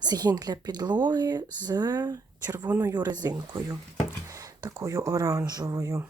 Згін для підлоги з червоною резинкою, такою оранжевою.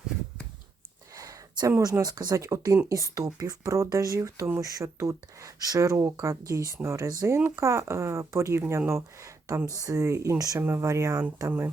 Це, можна сказати, один із топів продажів, тому що тут широка дійсно резинка, е, порівняно там з іншими варіантами.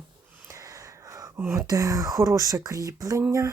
От, е, хороше кріплення.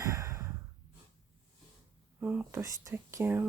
Ось таке.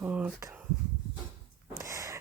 От.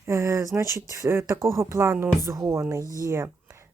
Е, значить, е, такого плану згони є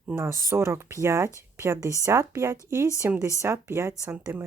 на 45, 55 і 75 см.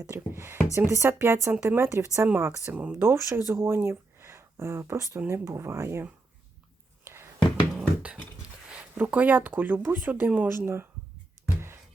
75 см це максимум. Довших згонів е, просто не буває. От. Рукоятку любу сюди можна.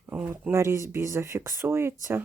От, на різьбі зафіксується.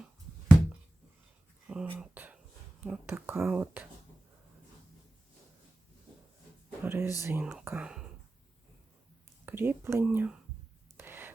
От. От така от резинка. Кріплення.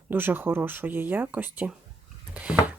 Дуже хорошої якості.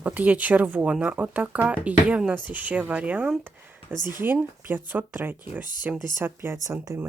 От є червона отака, і є в нас ще варіант згін 503, ось 75 см.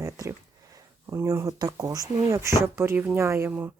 У нього також. Ну, якщо порівняємо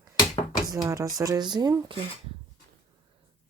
зараз резинки,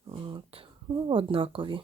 от, ну, однакові.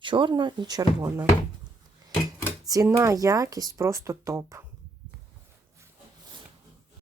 Чорна і червона. Ціна, якість просто топ.